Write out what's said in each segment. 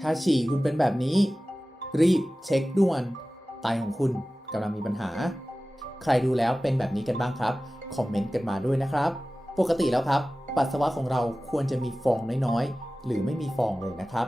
ถ้าฉี่คุณเป็นแบบนี้ รีบเช็คด่วนไตของคุณกำลังมีปัญหา ใครดูแล้วเป็นแบบนี้กันบ้างครับ คอมเมนต์กันมาด้วยนะครับ ปกติแล้วครับ ปัสสาวะของเราควรจะมีฟองน้อยๆ หรือไม่มีฟองเลยนะครับ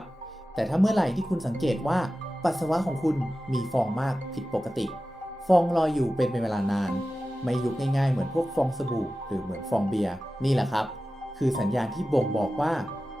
แต่ถ้าเมื่อไหร่ที่คุณสังเกตว่าปัสสาวะของคุณมีฟองมากผิดปกติ ฟองลอยอยู่เป็นเวลานาน ไม่ยุบง่ายๆ เหมือนพวกฟองสบู่ หรือเหมือนฟองเบียร์นี่แหละครับ คือสัญญาณที่บ่งบอกว่า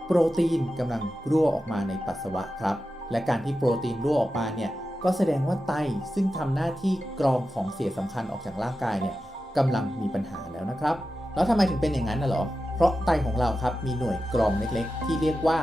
โปรตีนกำลังรั่วออกมาในปัสสาวะครับ และการที่โปรตีนรั่วออกมาเนี่ยก็แสดงว่าไตซึ่งทำหน้าที่กรองของเสียสำคัญออกจากร่างกายเนี่ยกำลังมีปัญหาแล้วนะครับ แล้วทำไมถึงเป็นอย่างนั้นน่ะหรอ เพราะไตของเราครับมีหน่วยกรองเล็กๆ ที่เรียกว่า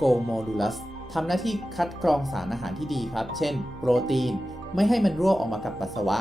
glomerulus ทำหน้าที่คัดกรองสารอาหารที่ดีครับ เช่น โปรตีน ไม่ให้มันรั่วออกมากับปัสสาวะ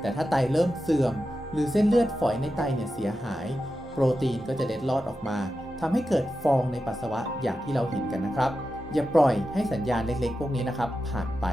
แต่ถ้าไตเริ่มเสื่อม หรือเส้นเลือดฝอยในไตเนี่ยเสียหาย โปรตีนก็จะเด็ดลอดออกมา ทำให้เกิดฟองในปัสสาวะอย่างที่เราเห็นกันนะครับ อย่าปล่อยให้สัญญาณเล็กๆ พวกนี้นะครับ ผ่านไป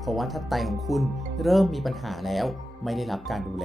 เพราะว่าถ้าไตของคุณเริ่มมีปัญหาแล้ว ไม่ได้รับการดูแล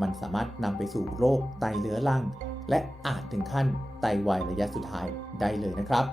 มันสามารถนำไปสู่โรคไตเรื้อรัง และอาจถึงขั้นไตวายระยะสุดท้ายได้เลยนะครับ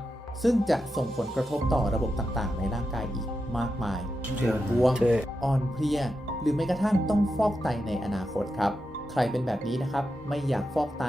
ซึ่งจะส่งผลกระทบต่อระบบต่างๆ ในร่างกายอีกมากมายหัวบวมใช่อ่อนเพลียหรือแม้กระทั่งต้องฟอกไตในอนาคตครับ ใครเป็นแบบนี้นะครับ ไม่อยากฟอกไต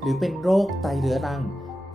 หรือเป็นโรคไตเรื้อรัง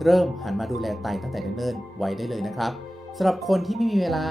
เริ่มหันมาดูแลไตตั้งแต่เนิ่นๆไว้ได้เลยนะครับสำหรับคนที่ไม่มีเวลา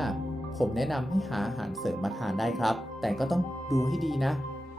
ผมแนะนำให้หาอาหารเสริมมาทานได้ครับ แต่ก็ต้องดูให้ดีนะ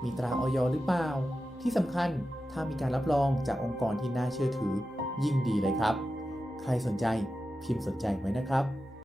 มีตราออยหรือเปล่า ที่สำคัญถ้ามีการรับรองจากองค์กรที่น่าเชื่อถือยิ่งดีเลยครับ ใครสนใจพิมพ์สนใจไว้นะครับ